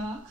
Так.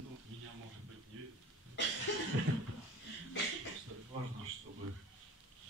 Ну, меня, может быть, не видно. Важно, чтобы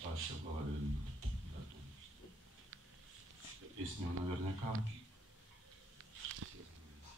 Ася была видна. Я думаю, что песню наверняка все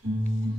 знают.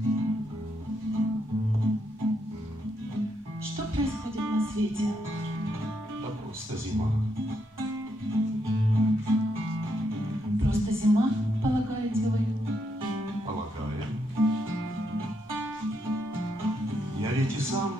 Я ведь и сам,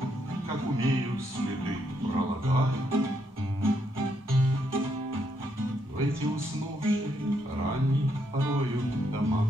как умею, следы пролагаю. В эти уснувшие ранние порою дома.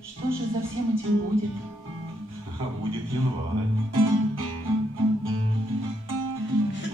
Что же за всем этим будет? А будет январь.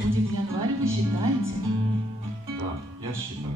Будет январь, вы считаете? Да, я считаю.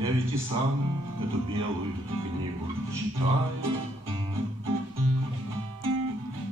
Я ведь и сам эту белую книгу читаю.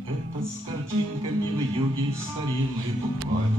Это с картинками в юге старинный букварь.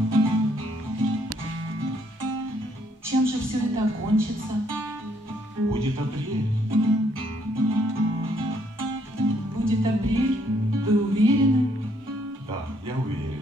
Чем же все это окончится? Будет апрель, Будет апрель, вы уверены? да, я уверен.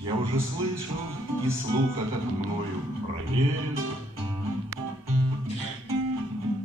Я уже слышал, и слух этот мною проверен.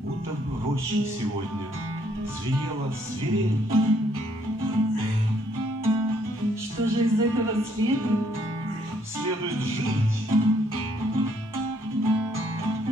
Бы в роще сегодня звенела свирель. Что же из этого следует? следует жить.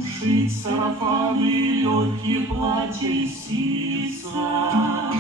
Шить сарафаны, легкие платья и сица.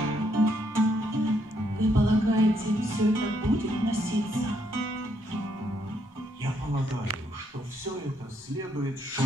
Вы полагаете, все это будет носиться? Полагаю, что все это следует шить.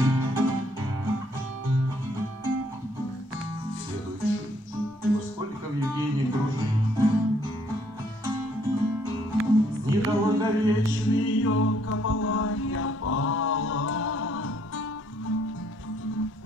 Следует шить, в Евгении кружить. Недолговечный ее капаланья пала.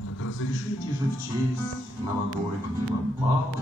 Так разрешите же в честь новогоднего бала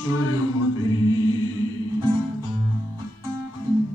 свечою внутри.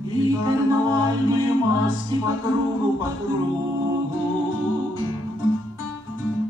И карнавальные маски по кругу, по кругу.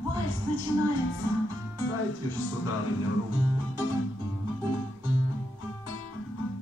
Вальс начинается. Дайте ж, сударыня, руку.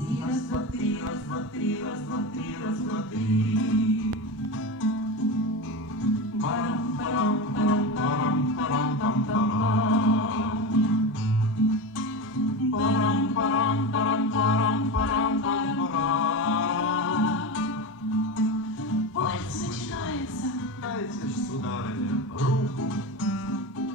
И раз, два, три, раз, два, три, раз, два, три, раз, два, три.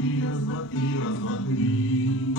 Три, раз, два, три, раз, два, три. И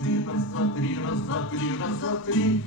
три, раз, два, три, раз, два, три, раз, два, три.